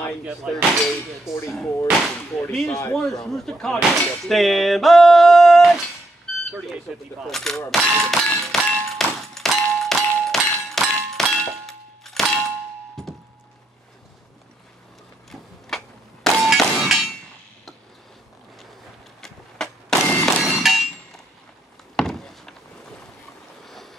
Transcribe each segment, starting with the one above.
Lines 38, and Venus 1 is Rooster Cockpit. Stand by! 38, 50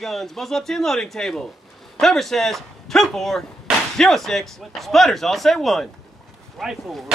guns, muzzle up team loading table. Number says 2406. Sputters all say one. Rifle.